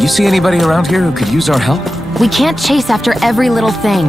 You see anybody around here who could use our help? We can't chase after every little thing.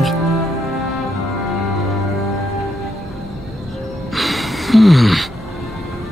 Hmm.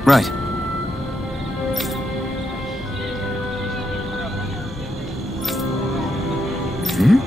Right. Hmm?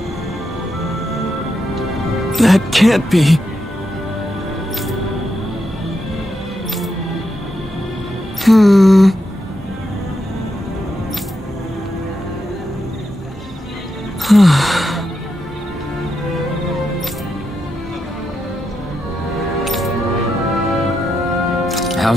That can't be.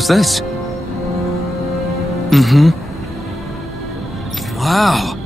How's this? Mm-hmm. Wow.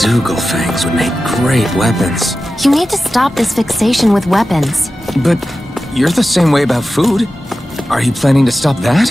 Zeugle fangs would make great weapons. You need to stop this fixation with weapons. But you're the same way about food. Are you planning to stop that?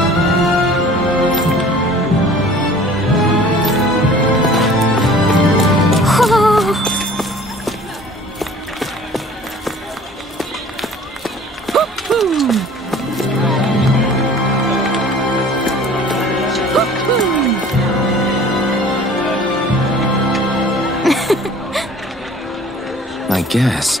Guess.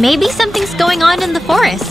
Maybe something's going on in the forest.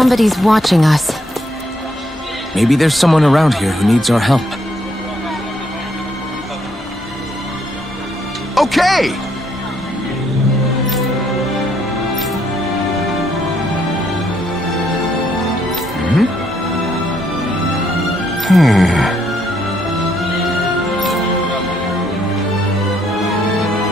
Somebody's watching us. Maybe there's someone around here who needs our help. Okay! Huh?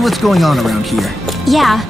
See what's going on around here. Yeah,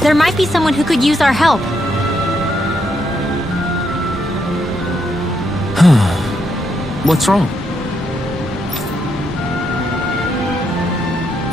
there might be someone who could use our help. What's wrong?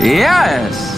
Yes!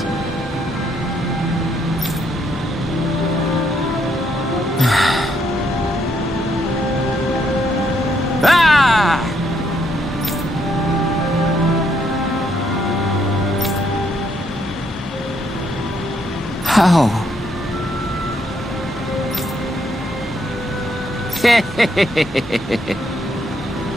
Huh?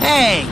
hey!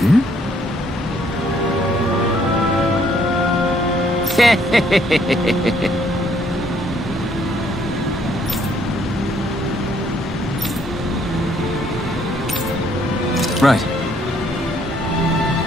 Hmm? Right.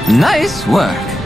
Nice work.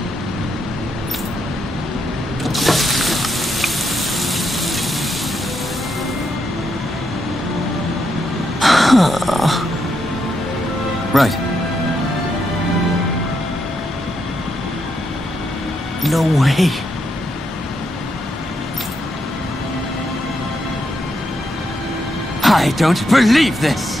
Don't believe this!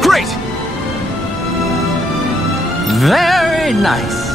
Great! Very nice.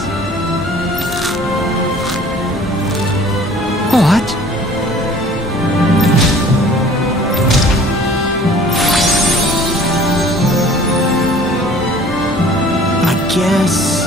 What? I guess.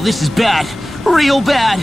Oh, this is bad. Real bad.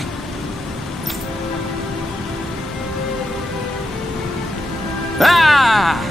Ah!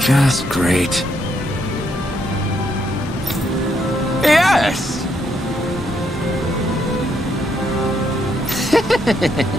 Just great. Yes!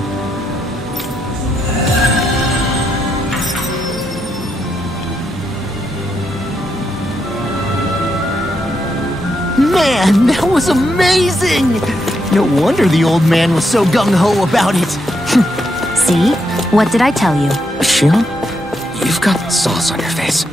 Man, that was amazing! No wonder the old man was so gung-ho about it. See? What did I tell you? Shionne, you've got sauce on your face.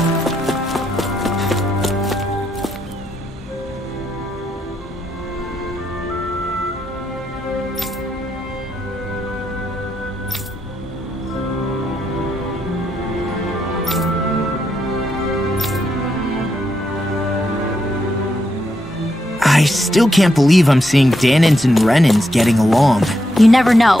Can't believe I'm seeing Dahnans and Renans getting along. You never know.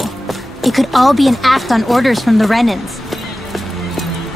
It could all be an act on orders from the Renans.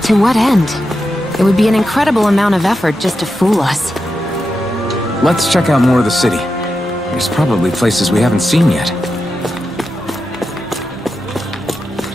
To what end? It would be an incredible amount of effort just to fool us. Let's check out more of the city. There's probably places we haven't seen yet.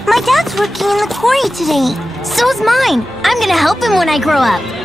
My dad's working in the quarry today. So's mine. I'm gonna help him when I grow up.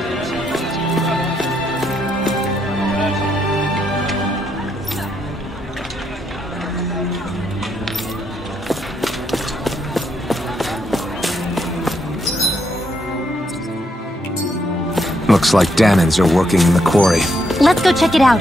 Looks like Dahnans are working in the quarry. Let's go check it out.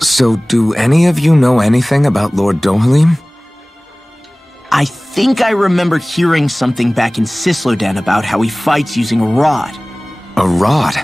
So, do any of you know anything about Lord Dohalim? I think I remember hearing something back in Cyslodia about how he fights using a rod. A rod?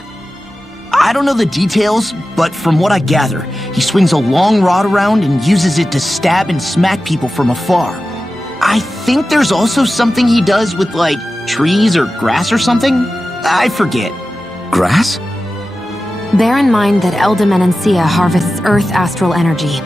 I don't know the details, but from what I gather, he swings a long rod around and uses it to stab and smack people from afar. I think there's also something he does with, like, trees or grass or something? I forget. Grass? Bear in mind that Elde Menancia harvests Earth astral energy.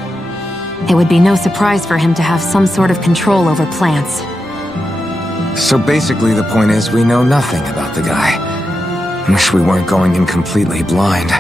It would be no surprise for him to have some sort of control over plants. So basically, the point is we know nothing about the guy. Wish we weren't going in completely blind.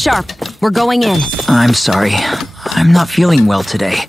Sharp. We're going in. I'm sorry. I'm not feeling well today.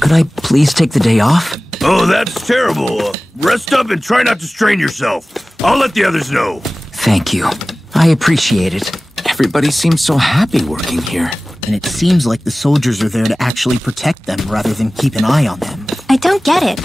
Could I please take the day off? Oh, that's terrible. Uh, rest up and try not to strain yourself. I'll let the others know. Thank you. I appreciate it. Everybody seems so happy working here. And it seems like the soldiers are there to actually protect them rather than keep an eye on them. I don't get it.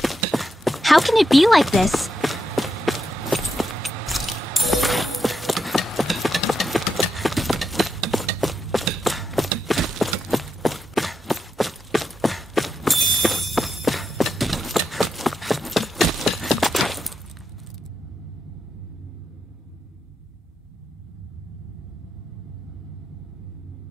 How can it be like this?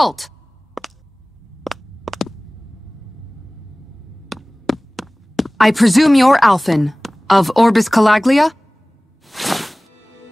Halt! I presume you're Alphen, of Orbis Calaglia?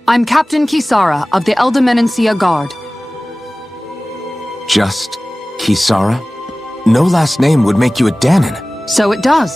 I'm Captain Kisara of the Elde Menancia Guard. Just Kisara? No last name would make you a Dahnan. So it does.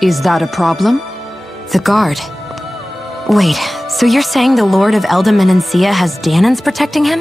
Is that a problem? The guard. Wait, so you're saying the Lord of Elde Menancia has Dahnans protecting him?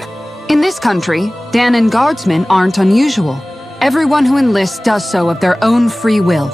In this country, Dahnan guardsmen aren't unusual. Everyone who enlists does so of their own free will.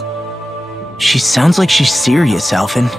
She sounds like she's serious, Alphen.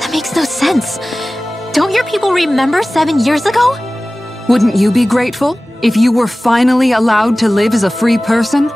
That makes no sense. Don't your people remember seven years ago? Wouldn't you be grateful if you were finally allowed to live as a free person?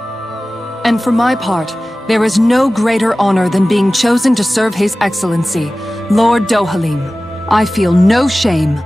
And for my part, there is no greater honor than being chosen to serve His Excellency, Lord Dohalim. I feel no shame.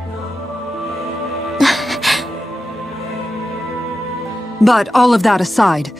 But all of that aside,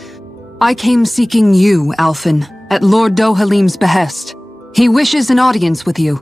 I came seeking you, Alphen, at Lord Dohalim's behest. He wishes an audience with you.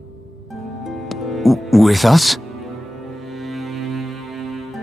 W with us?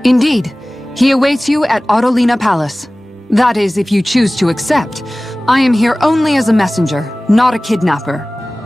Indeed. He awaits you at Autelina Palace. That is, if you choose to accept. I am here only as a messenger, not a kidnapper.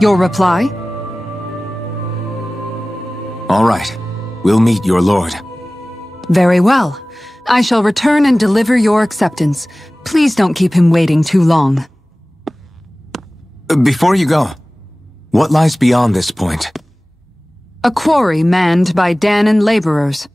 Your reply? All right. We'll meet your lord. Very well. I shall return and deliver your acceptance. Please don't keep him waiting too long. Before you go, what lies beyond this point? A quarry manned by Dahnan laborers.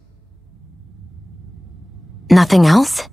Nothing else?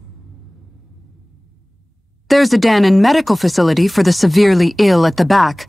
There's a Dahnan medical facility for the severely ill at the back.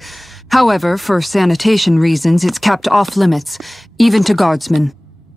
However, for sanitation reasons, it's kept off limits, even to guardsmen.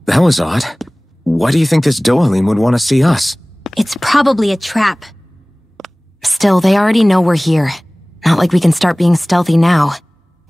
That was odd. Why do you think this Dohalim would want to see us? It's probably a trap. Still, they already know we're here. Not like we can start being stealthy now.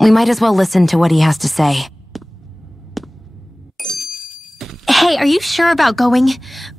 We might as well listen to what he has to say. Hey, are you sure about going?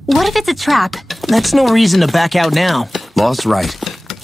What if it's a trap? That's no reason to back out now. Law's right.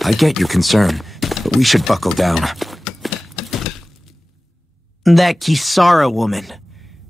I get your concern, but we should buckle down. That Kisara woman.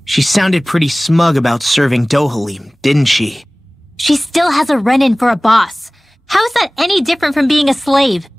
She sounded pretty smug about serving Dohalim, didn't she? She still has a Renan for a boss. How is that any different from being a slave?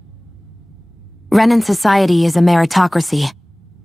Renan society is a meritocracy.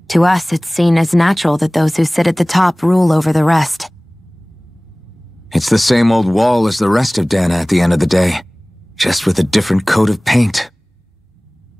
To us, it's seen as natural that those who sit at the top rule over the rest. It's the same old wall as the rest of Dahna at the end of the day, just with a different coat of paint.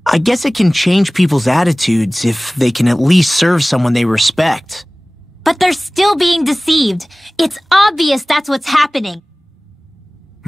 I guess it can change people's attitudes if they can at least serve someone they respect. But they're still being deceived. It's obvious that's what's happening.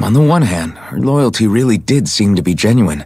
On the one hand, her loyalty really did seem to be genuine.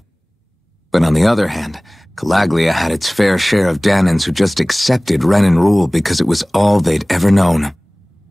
But on the other hand, Calaglia had its fair share of Dahnans who just accepted Renan rule because it was all they'd ever known.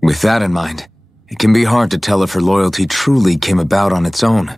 With that in mind, it can be hard to tell if her loyalty truly came about on its own,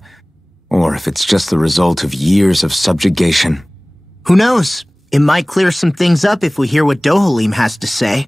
or if it's just the result of years of subjugation. Who knows? It might clear some things up if we hear what Dohalim has to say.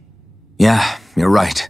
Yeah, you're right.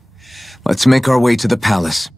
Let's make our way to the palace.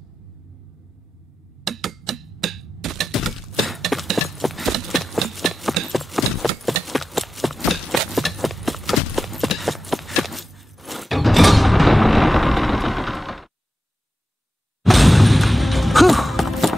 Whew!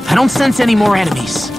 I don't sense any more enemies.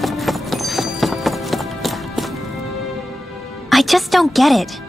I just don't get it.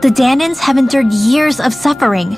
The Dahnans have endured years of suffering.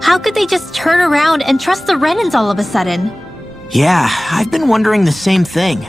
How could they just turn around and trust the Renans all of a sudden? Yeah, I've been wondering the same thing.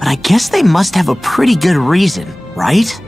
But I guess they must have a pretty good reason, right?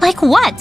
Like what?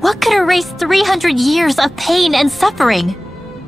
What could erase 300 years of pain and suffering?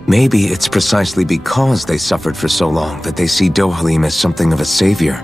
Maybe it's precisely because they suffered for so long that they see Dohalim as something of a savior.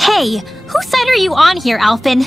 Hey, whose side are you on here, Alphen?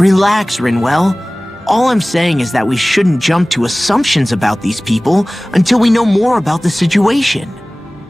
Relax, Rinwell. All I'm saying is that we shouldn't jump to assumptions about these people until we know more about the situation.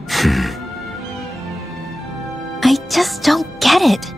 Hmm. I just don't get it.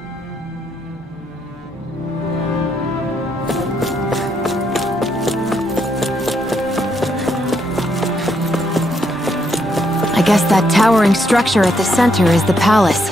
I guess that towering structure at the center is the palace.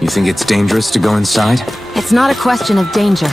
You think it's dangerous to go inside? It's not a question of danger.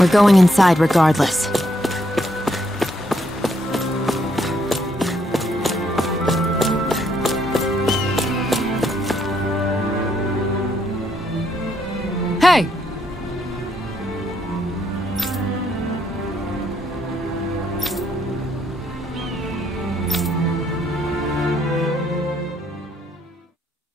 We're going inside regardless.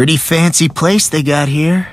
Pretty fancy place they got here.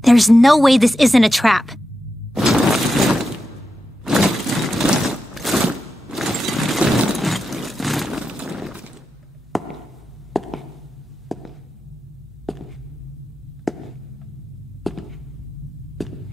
There's no way this isn't a trap.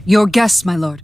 Your guests, my lord.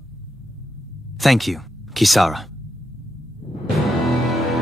Thank you, Kisara.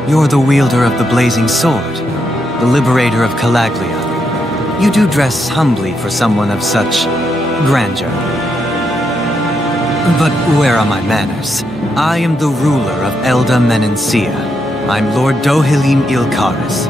You're the wielder of the blazing sword, the liberator of Calaglia. You do dress humbly for someone of such grandeur. But where are my manners? I am the ruler of Elde Menancia. I'm Lord Dohalim Ilkaris.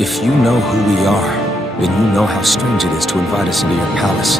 If you know who we are, then you know how strange it is to invite us into your palace.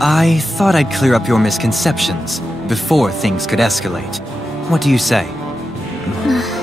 I thought I'd clear up your misconceptions before things could escalate. What do you say?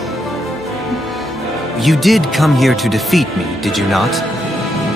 you did come here to defeat me, did you not?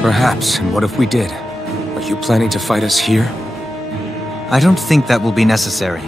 Perhaps, and what if we did? Are you planning to fight us here? I don't think that will be necessary.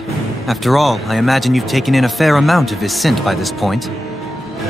After all, I imagine you've taken in a fair amount of his scent by this point.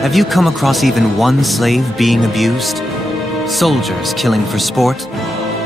Have you come across even one slave being abused? Soldiers killing for sport?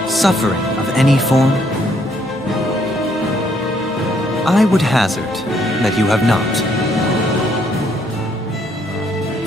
Suffering of any form? I would hazard that you have not.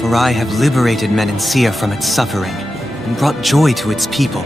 For I have liberated Menancia from its suffering and brought joy to its people.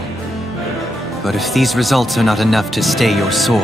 But if these results are not enough to stay your sword,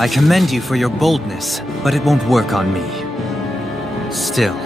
I commend you for your boldness, but it won't work on me. Still,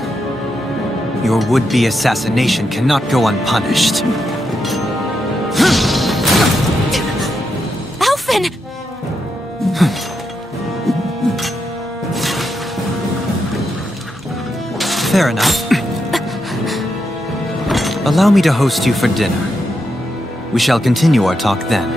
your would-be assassination cannot go unpunished. Alphen! Fair enough. Allow me to host you for dinner. We shall continue our talk then.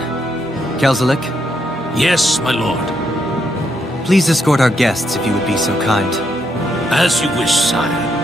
Kelzelik, Yes, my lord. please escort our guests if you would be so kind. As you wish, sire.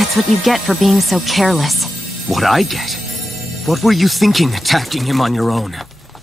That's what you get for being so careless. What I get? What were you thinking attacking him on your own?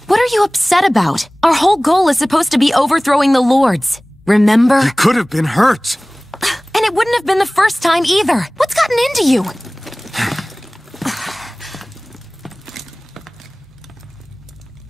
What are you upset about? Our whole goal is supposed to be overthrowing the lords. Remember? He could have been hurt. And it wouldn't have been the first time either. What's gotten into you?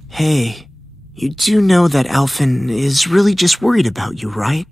Hey, you do know that Alphen is really just worried about you, right?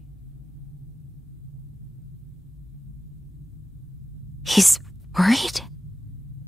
He's worried?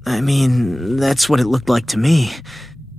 I mean, that's what it looked like to me.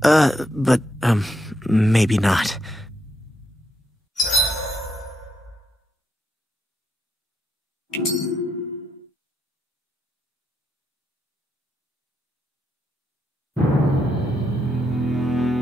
Uh, but, um, maybe not.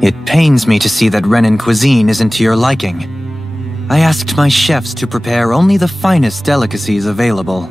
It pains me to see that Renan cuisine isn't to your liking. I asked my chefs to prepare only the finest delicacies available.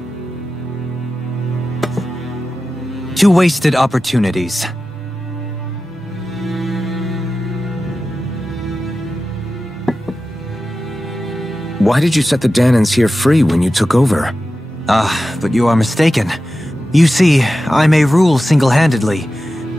Two wasted opportunities. Why did you set the Dahnans here free when you took over? Ah, but you are mistaken. You see, I may rule single-handedly,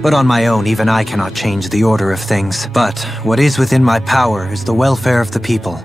but on my own even I cannot change the order of things. But what is within my power is the welfare of the people.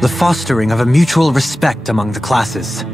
The fostering of a mutual respect among the classes.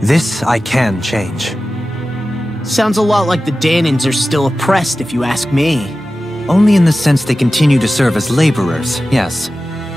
This I can change. Sounds a lot like the Dahnans are still oppressed, if you ask me. Only in the sense they continue to serve as laborers, yes.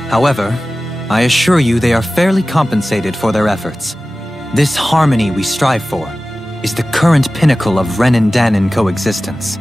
However, I assure you they are fairly compensated for their efforts. This harmony we strive for is the current pinnacle of Renan Dahnan coexistence.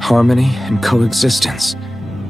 Harmony and coexistence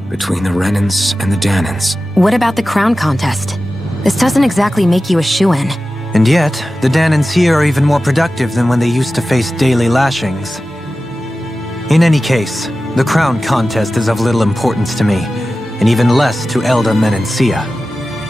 between the Renans and the Dahnans. What about the crown contest? This doesn't exactly make you a shoo-in. And yet, the Dahnans here are even more productive than when they used to face daily lashings. In any case, the crown contest is of little importance to me, and even less to Elde Menancia.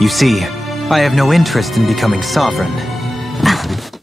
You see, I have no interest in becoming sovereign.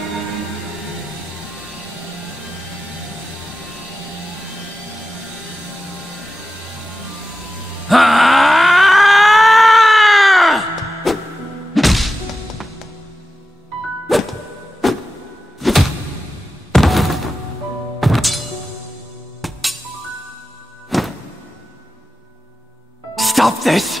Stop this!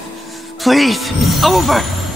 Please! It's over!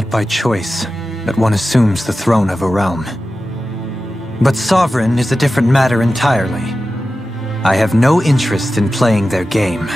Not by choice that one assumes the throne of a realm. But sovereign is a different matter entirely. I have no interest in playing their game.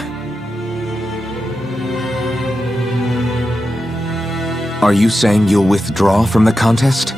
Are you saying you'll withdraw from the contest?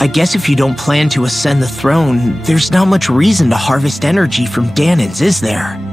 I guess if you don't plan to ascend the throne, there's not much reason to harvest energy from Dahnans, is there?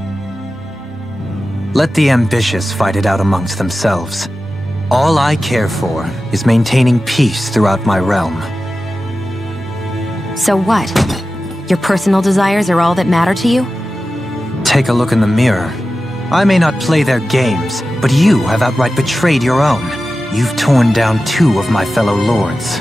Let the ambitious fight it out amongst themselves. All I care for is maintaining peace throughout my realm. So what? Your personal desires are all that matter to you? Take a look in the mirror. I may not play their games, but you have outright betrayed your own. You've torn down two of my fellow lords.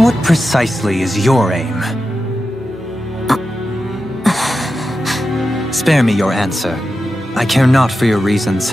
What precisely is your aim? Spare me your answer. I care not for your reasons.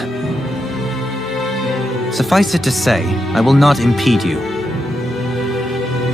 Suffice it to say, I will not impede you.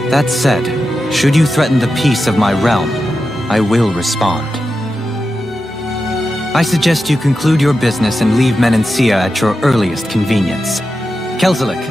That said, should you threaten the peace of my realm, I will respond. I suggest you conclude your business and leave Menancia at your earliest convenience. Kelzelik.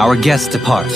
Our guests depart.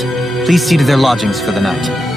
Please see to their lodgings for the night.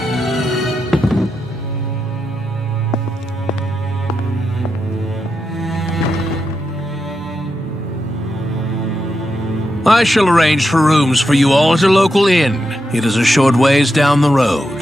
I shall arrange for rooms for you all at a local inn. It is a short ways down the road.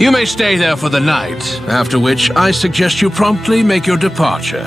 You may stay there for the night, after which I suggest you promptly make your departure.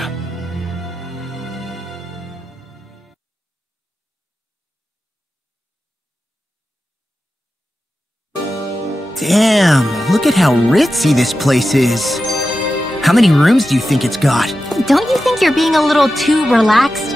Damn, look at how ritzy this place is. How many rooms do you think it's got? Don't you think you're being a little too relaxed?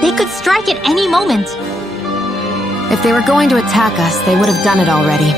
They could strike at any moment. If they were going to attack us, they would have done it already.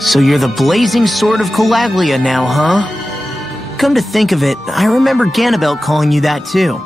So you're the blazing sword of Calaglia now, huh? Come to think of it, I remember Ganabelt calling you that too.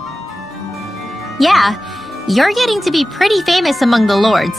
Yeah, you're getting to be pretty famous among the lords.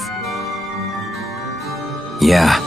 Yeah,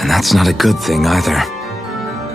and that's not a good thing either.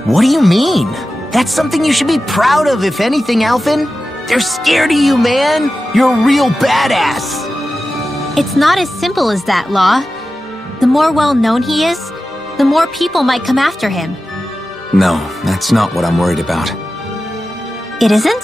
What do you mean? That's something you should be proud of, if anything, Alphen. They're scared of you, man. You're a real badass. It's not as simple as that, Law. The more well known he is, the more people might come after him. No, that's not what I'm worried about. It isn't?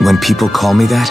When people call me that,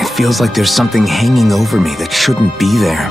it feels like there's something hanging over me that shouldn't be there.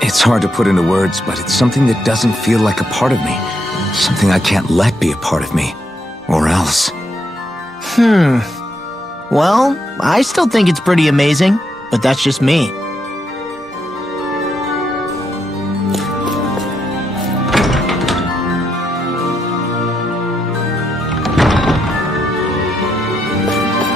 It's hard to put into words, but it's something that doesn't feel like a part of me. Something I can't let be a part of me. Or else. Hmm. Well, I still think it's pretty amazing, but that's just me.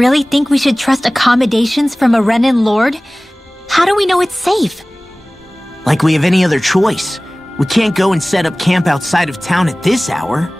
Really think we should trust accommodations from a Renan lord? How do we know it's safe? Like we have any other choice. We can't go and set up camp outside of town at this hour.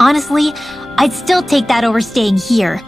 Honestly, I'd still take that over staying here.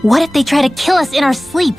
What if they try to kill us in our sleep?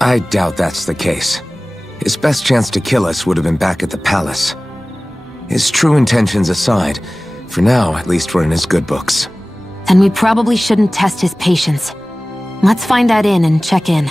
I doubt that's the case. His best chance to kill us would have been back at the palace. His true intentions aside, for now, at least we're in his good books. Then we probably shouldn't test his patience. Let's find that inn and check in.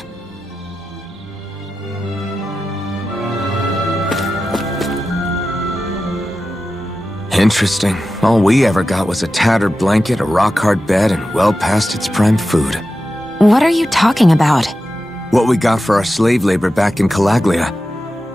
Interesting. All we ever got was a tattered blanket, a rock-hard bed, and well past its prime food. What are you talking about? What we got for our slave labor back in Calaglia.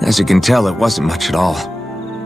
As you can tell, it wasn't much at all.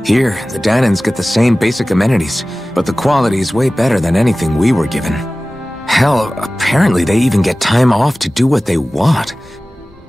Here, the Dahnans get the same basic amenities, but the quality is way better than anything we were given. Hell, apparently they even get time off to do what they want.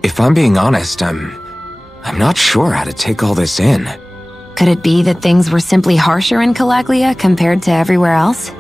If I'm being honest, I'm... I'm not sure how to take all this in. Could it be that things were simply harsher in Calaglia compared to everywhere else?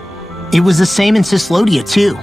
It was the same in Cyslodia, too.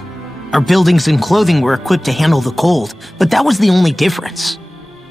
Our buildings and clothing were equipped to handle the cold, but that was the only difference.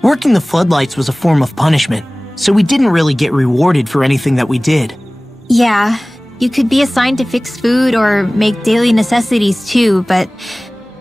Working the floodlights was a form of punishment, so we didn't really get rewarded for anything that we did. Yeah, you could be assigned to fix food or make daily necessities too, but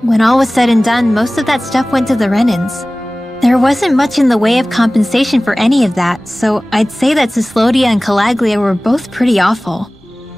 when all was said and done, most of that stuff went to the Renans. There wasn't much in the way of compensation for any of that, so I'd say that Cyslodia and Calaglia were both pretty awful.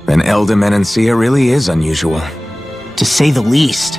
Then Elde Menancia really is unusual. To say the least.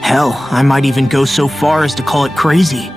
Hell, I might even go so far as to call it crazy.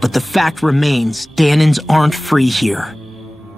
But the fact remains, Dahnans aren't free here.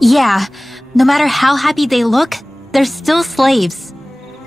Yeah, no matter how happy they look, they're still slaves.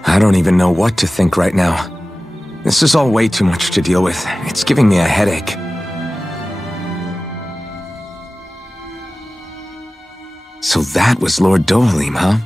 I don't even know what to think right now. This is all way too much to deal with. It's giving me a headache. So that was Lord Dohalim, huh?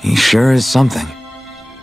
He sure is something.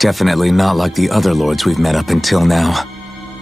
Definitely not like the other lords we've met up until now.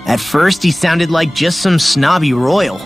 At first, he sounded like just some snobby royal,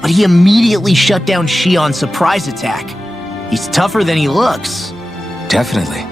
but he immediately shut down Shionne's surprise attack. He's tougher than he looks. Definitely.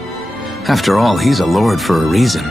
After all, he's a lord for a reason.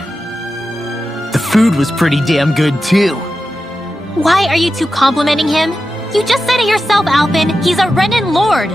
The food was pretty damn good, too. Why are you two complimenting him? You just said it yourself, Alphen. He's a Renan lord.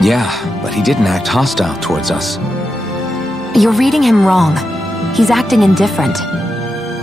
Yeah, but he didn't act hostile towards us. You're reading him wrong. He's acting indifferent.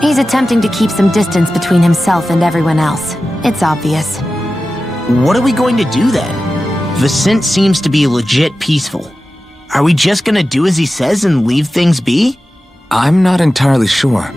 He's attempting to keep some distance between himself and everyone else. It's obvious. What are we going to do then? Vicent seems to be legit peaceful. Are we just gonna do as he says and leave things be? I'm not entirely sure.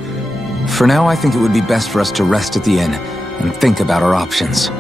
For now, I think it would be best for us to rest at the inn and think about our options.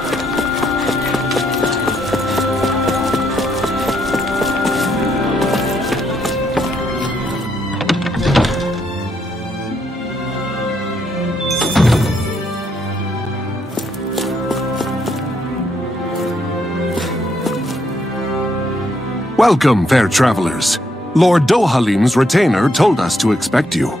Welcome, fair travelers. Lord Dohalim's retainer told us to expect you.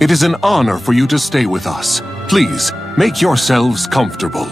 It is an honor for you to stay with us. Please, make yourselves comfortable.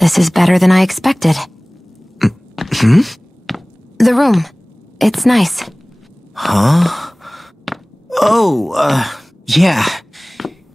This is better than I expected. Hmm? The room. It's nice. Huh? Oh, uh, yeah.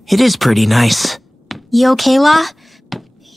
It is pretty nice. You okay, Law?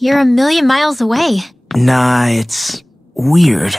You're a million miles away. Nah, it's weird.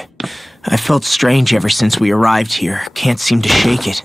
I felt strange ever since we arrived here. Can't seem to shake it.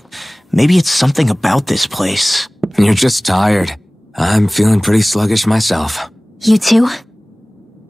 Maybe it's something about this place. You're just tired. I'm feeling pretty sluggish myself. You too?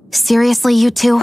Seriously, you two?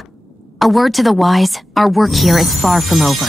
A word to the wise, our work here is far from over.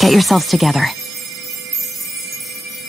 Get yourselves together.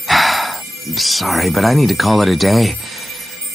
Sorry, but I need to call it a day.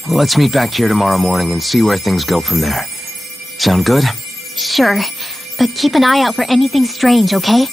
Let's meet back here tomorrow morning and see where things go from there. Sound good? Sure, but keep an eye out for anything strange, okay?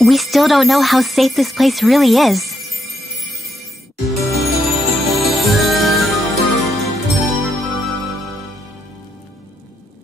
We still don't know how safe this place really is.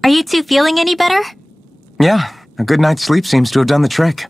Are you two feeling any better? Yeah, a good night's sleep seems to have done the trick.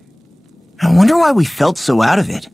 I wonder why we felt so out of it.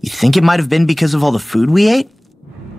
You think it might have been because of all the food we ate?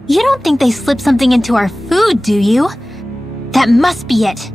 You don't think they slipped something into our food, do you? That must be it.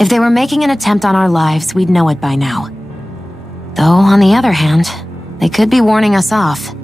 If they were making an attempt on our lives, we'd know it by now. Though, on the other hand, they could be warning us off.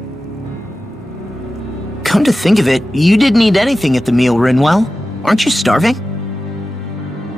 Come to think of it, you didn't eat anything at the meal, Rinwell. Aren't you starving?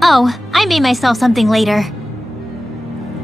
Oh, I made myself something later.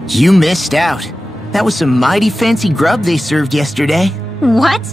You missed out. That was some mighty fancy grub they served yesterday. What?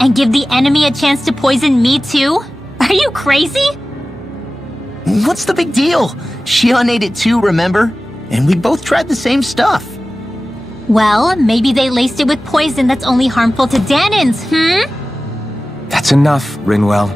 And give the enemy a chance to poison me too? Are you crazy? What's the big deal? Shionne ate it too, remember? And we both tried the same stuff. Well, maybe they laced it with poison that's only harmful to Dahnans, hmm? That's enough, Rinwell.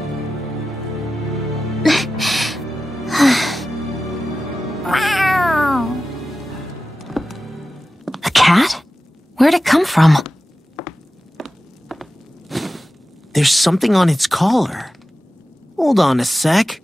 A cat? Where'd it come from? There's something on its collar. Hold on a sec.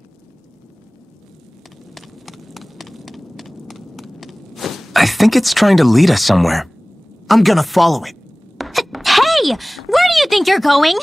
I think it's trying to lead us somewhere. I'm gonna follow it. Hey! Where do you think you're going?